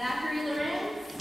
Zachary Lorenz.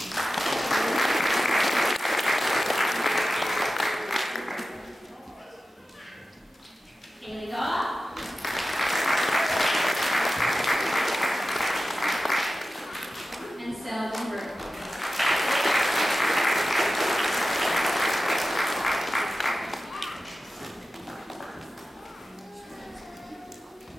Haley Goff. And Sal Lindbergh.